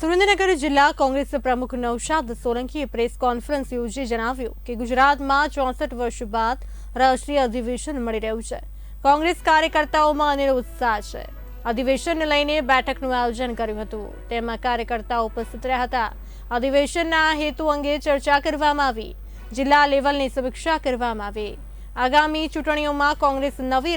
સુરેન્દ્રનગર જિલ્લા કોંગ્રેસ પ્રમુખ નૌશાદ સોલંકીએ પ્રેસ કોન્ફરન્સ યોજી જણાવ્યું કે ગુજરાતમાં ચોસઠ વર્ષ બાદ રાષ્ટ્રીય અધિવેશન મળી રહ્યું છે. કોંગ્રેસ કાર્યકર્તાઓમાં અનેરો ઉત્સાહ છે. અધિવેશનને લઈને બેઠકનું આયોજન કર્યું હતું. તેમાં કાર્યકર્તાઓ ઉપસ્થિત રહ્યા હતા. અધિવેશનના હેતુ અંગે ચર્ચા કરવામાં આવી. જિલ્લા લેવલની સમીક્ષા કરવામાં આવી. આગામી ચૂંટણીઓમાં કોંગ્રેસ નવી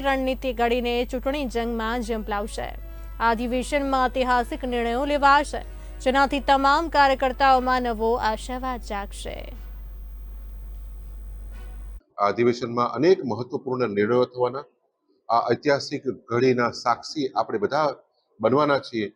રણનીતિ ઘડીને ચૂંટણી જંગમાં ઝંપલાવશે. આ અધિવેશનમાં ઐતિહાસિક નિર્ણયો લેવાશે. જેનાથી તમામ કાર્યકર્તાઓમાં નવો આશાવાદ જાગશે. આ અધિવેશનમાં અનેક મહત્વપૂર્ણ નિર્ણયો થવાના. આ ઐતિહાસિક ઘડીના સાક્ષી આપણે બધા બનવાના છીએ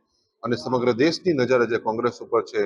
અને સમગ્ર દેશની નજર જે કોંગ્રેસ ઉપર છે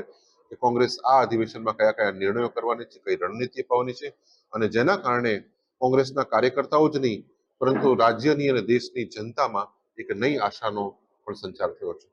કે કોંગ્રેસ આ અધિવેશનમાં કયા કયા નિર્ણયો કરવાની છે, કઈ રણનીતિ અપાવવાની છે અને જેના કારણે કોંગ્રેસના કાર્યકર્તાઓ જ નહીં, પરંતુ રાજ્યની અને દેશની જનતામાં એક નઈ આશાનો પણ સંચાર થયો છે.